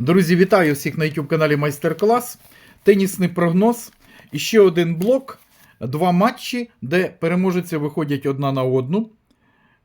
Друзі, вітаю всіх на YouTube каналі Майстер-клас. Тенісний прогноз. І ще один блок. Два матчі, де переможці виходять одна на одну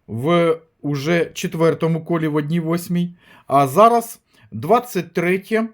в уже четвертому колі в одній восьмій. А зараз 23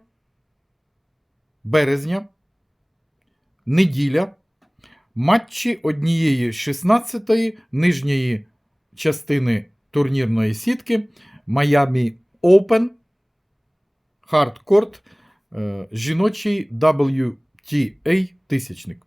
березня, неділя. Матчі однієї 16-ї нижньої частини турнірної сітки Miami Open Hardcourt е, жіночий WTA тисячник.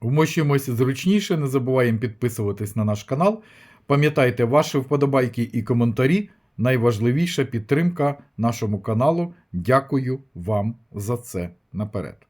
Вмощуємося зручніше, не забуваємо підписуватись на наш канал. Пам'ятайте, ваші вподобайки і коментарі найважливіша підтримка нашому каналу. Дякую вам за це наперед.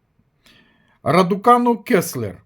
Радукану Кеслер.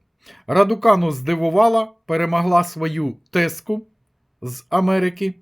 Радукану здивувала, перемогла свою теску з Америки.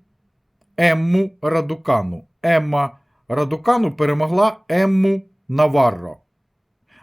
Емму Радукану. Емма Радукану перемогла Емму Наварро.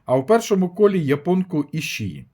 А в першому колі японку Ішії.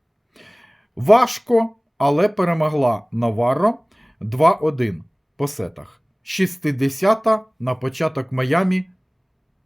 Важко, але перемогла Наварро 2-1 по сетах. 60-та на початок Майамі.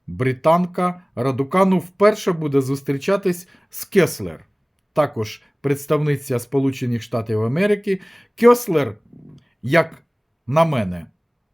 Британка Радукану вперше буде зустрічатись з Кеслер. Також представниця Сполучених Штатів Америки. Кеслер, як на мене,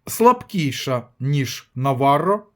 слабкіша, ніж Наварро.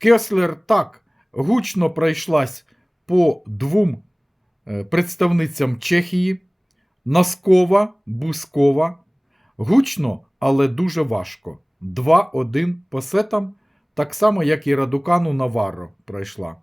Кеслер так гучно пройшлась по двом е, представницям Чехії. Носкова, Бускова. Гучно, але дуже важко. 2-1 по сетам, так само, як і Радукану Наварро пройшла.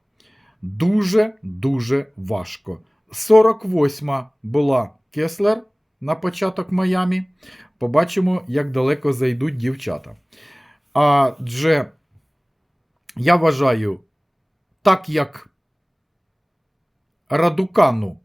Дуже-дуже важко. 48-ма була Кеслер на початок Майамі. Побачимо, як далеко зайдуть дівчата. Адже я вважаю, так як Радукану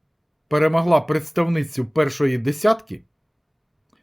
перемогла представницю першої десятки,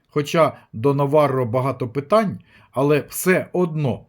хоча до Наварро багато питань, але все одно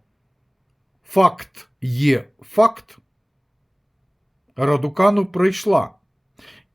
факт є факт. Радукану пройшла.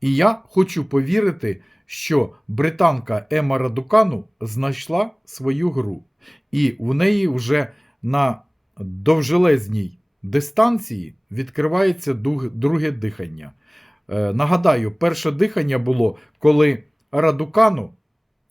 І я хочу повірити, що британка Ема Радукану знайшла свою гру. І в неї вже на довжелезній дистанції відкривається друге дихання. Е, нагадаю, перше дихання було, коли Радукану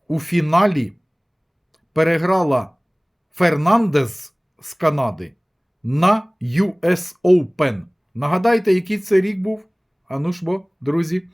у фіналі переграла Фернандес з Канади на US Open. Нагадайте, який це рік був? Ану ж бо, друзі.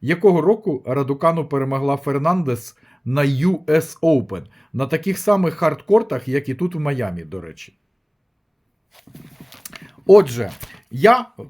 Якого року Радукану перемогла Фернандес на US Open? На таких самих хардкортах, як і тут в Майамі, до речі. Отже, я е,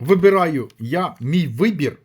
вибираю я, мій вибір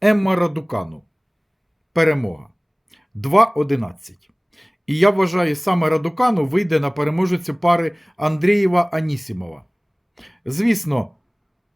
Емма Радукану. Перемога. 2-11. І я вважаю, саме Радукану вийде на переможецю пари Андрієва Анісімова. Звісно,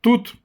тут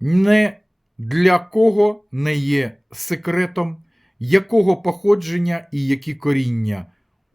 не для кого не є секретом, якого походження і які коріння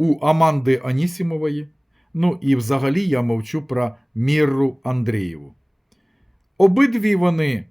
у Аманди Анісімової. Ну і взагалі я мовчу про Мірру Андрієву. Обидві вони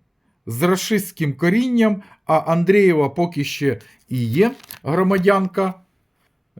з рашистським корінням, а Андрієва поки ще і є громадянка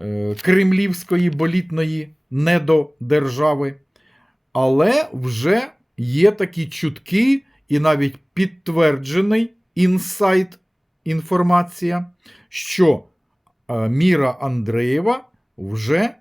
е, Кремлівської болітної недодержави. Але вже є такі чутки і навіть підтверджений інсайт інформація, що е, Міра Андреєва вже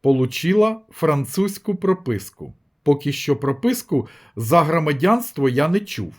получила французьку прописку. Поки що прописку за громадянство я не чув,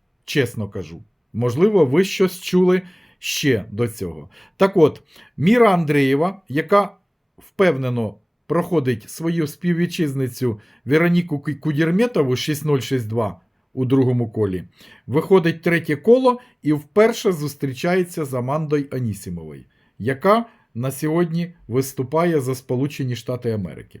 чесно кажу. Можливо, ви щось чули ще до цього. Так от, Міра Андреєва, яка впевнено проходить свою співвітчизницю Вероніку Кудірметову 6062 у другому колі, виходить третє коло і вперше зустрічається з Амандою Анісімовою, яка на сьогодні виступає за Сполучені Штати Америки.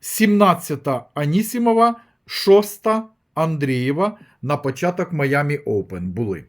17-та Анісімова, 6-та Андрієва на початок Майамі Open були.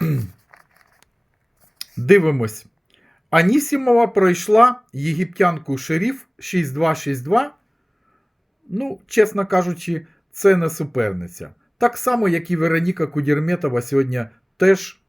Дивимось. Анісімова пройшла єгиптянку Шеріф 6-2-6-2. Ну, чесно кажучи, це не суперниця. Так само, як і Вероніка Кудірметова сьогодні теж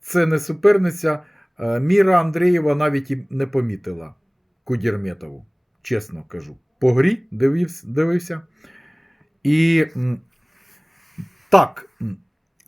це не суперниця. Е, Міра Андрієва навіть і не помітила Кудірметову, чесно кажу. По грі дивився. дивився. І так,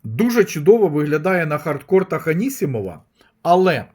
дуже чудово виглядає на хардкортах Анісімова, але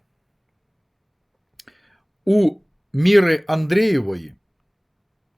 у Міри Андрієвої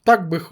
так би е,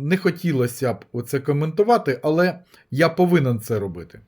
не хотілося б оце коментувати, але я повинен це робити.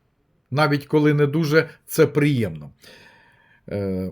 Навіть коли не дуже це приємно. Е,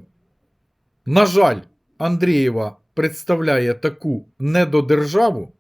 на жаль, Андрієва представляє таку недодержаву,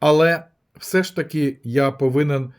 але все ж таки я повинен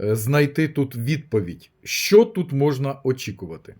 е, знайти тут відповідь, що тут можна очікувати.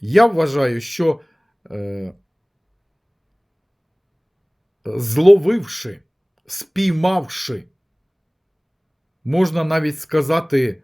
Я вважаю, що е, зловивши, спіймавши, можна навіть сказати,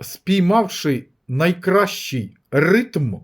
спіймавши найкращий ритм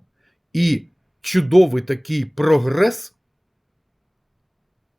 і чудовий такий прогрес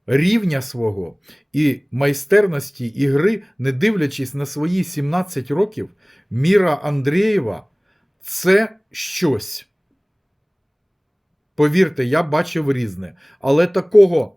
рівня свого і майстерності ігри, не дивлячись на свої 17 років, Міра Андрієва це щось. Повірте, я бачив різне. Але такого,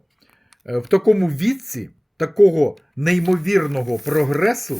е, в такому віці, такого неймовірного прогресу,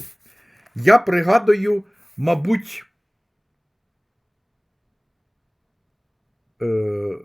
я пригадую, мабуть, е,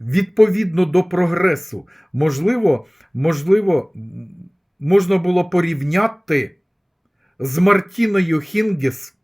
відповідно до прогресу, можливо, можливо, можна було порівняти з Мартіною Хінгіс,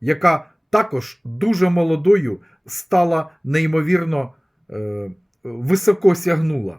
яка також дуже молодою стала неймовірно е, високо сягнула.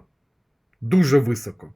Дуже високо.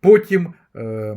Потім е,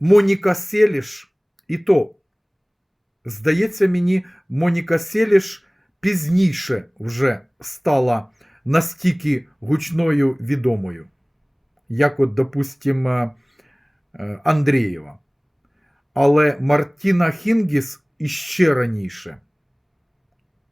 Моніка Селіш, і то, здається мені, Моніка Селіш пізніше вже стала настільки гучною відомою, як, от, допустим, е, е, Андрієва. Але Мартіна Хінгіс іще раніше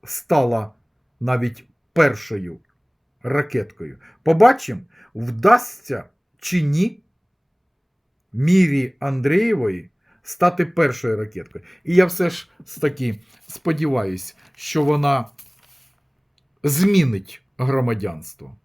стала навіть першою ракеткою. Побачимо, вдасться чи ні Мірі Андрієвої стати першою ракеткою. І я все ж таки сподіваюся, що вона змінить громадянство.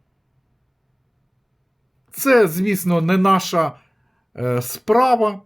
Це, звісно, не наша е, справа,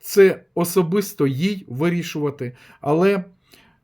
це особисто їй вирішувати, але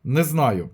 не знаю.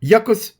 Якось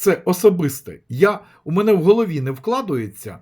це особисте. Я, у мене в голові не вкладується,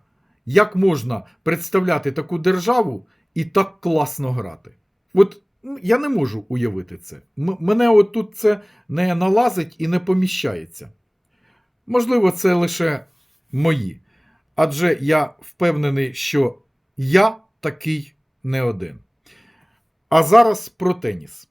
як можна представляти таку державу і так класно грати. От я не можу уявити це. М- мене от тут це не налазить і не поміщається. Можливо, це лише мої. Адже я впевнений, що я такий не один. А зараз про теніс.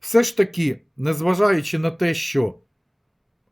Все ж таки, незважаючи на те, що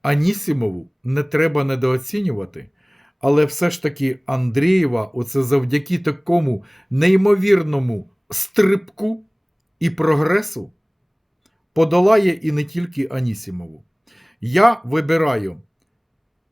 Анісімову не треба недооцінювати, але все ж таки Андрієва, оце завдяки такому неймовірному стрибку і прогресу, подолає і не тільки Анісімову. Я вибираю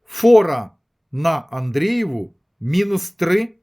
фора на Андрієву мінус 3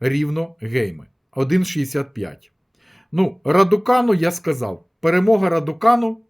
рівно гейми. 1,65. Ну, Радукану я сказав. Перемога Радукану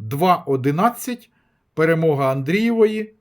2,11. Перемога Андрієвої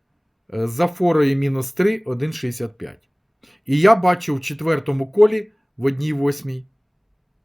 е, за форою мінус 3, 1,65. І я бачу в четвертому колі в одній восьмій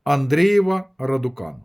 Андрієва Радукану.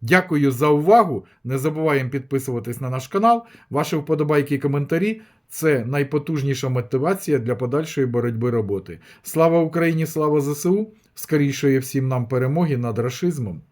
Дякую за увагу. Не забуваємо підписуватись на наш канал. Ваші вподобайки і коментарі це найпотужніша мотивація для подальшої боротьби роботи. Слава Україні! Слава ЗСУ! Скорішої всім нам перемоги над рашизмом.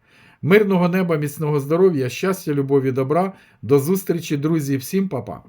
Мирного неба, міцного здоров'я, щастя, любові, добра. До зустрічі, друзі, всім па-па!